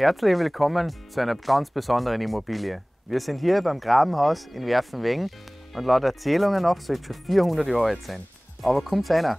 Herzlich willkommen zu einer ganz besonderen Immobilie. Wir sind hier beim Grabenhaus in Werfenweng und laut Erzählungen nach soll es schon 400 Jahre alt sein. Aber kommt einer.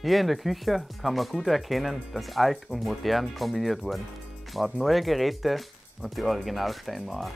Hier in der Küche kann man gut erkennen, dass alt und modern kombiniert wurden. Man hat neue Geräte und die Originalsteinmauer.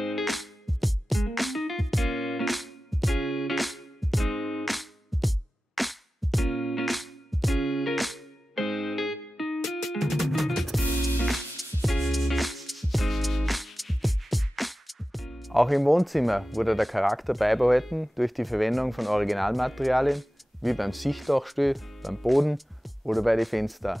Auch im Wohnzimmer wurde der Charakter beibehalten durch die Verwendung von Originalmaterialien wie beim Sichtdachstuhl, beim Boden oder bei den Fenstern.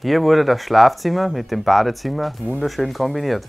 Hier wurde das Schlafzimmer mit dem Badezimmer wunderschön kombiniert.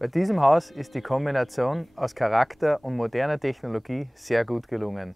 Bei diesem Haus ist die Kombination aus Charakter und moderner Technologie sehr gut gelungen.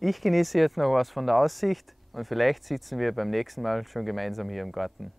Ich genieße jetzt noch was von der Aussicht und vielleicht sitzen wir beim nächsten Mal schon gemeinsam hier im Garten.